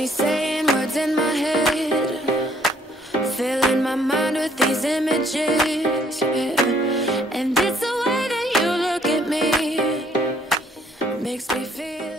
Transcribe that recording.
me saying words in my head Filling my mind with these images yeah. And it's the way that you look at me Makes me feel